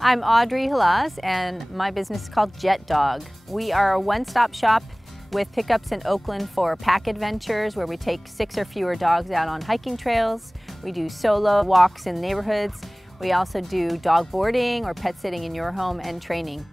I'm Audrey Halaz and my business is called Jet Dog. We are a one-stop shop with pickups in Oakland for pack adventures where we take six or fewer dogs out on hiking trails. We do solo walks in neighborhoods. We also do dog boarding or pet sitting in your home and training.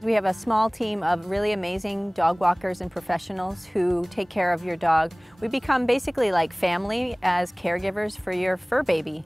We have a small team of really amazing dog walkers and professionals who take care of your dog. We become basically like family as caregivers for your fur baby.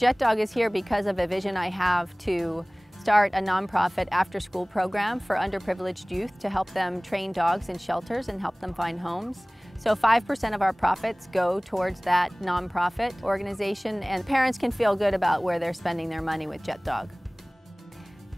Jet Dog is here because of a vision I have to start a nonprofit after-school program for underprivileged youth to help them train dogs in shelters and help them find homes. So 5% of our profits go towards that nonprofit organization and parents can feel good about where they're spending their money with Jet Dog.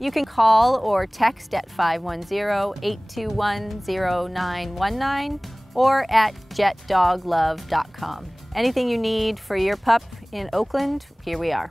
You can call or text at 510-821-0919 or at jetdoglove.com. Anything you need for your pup in Oakland, here we are.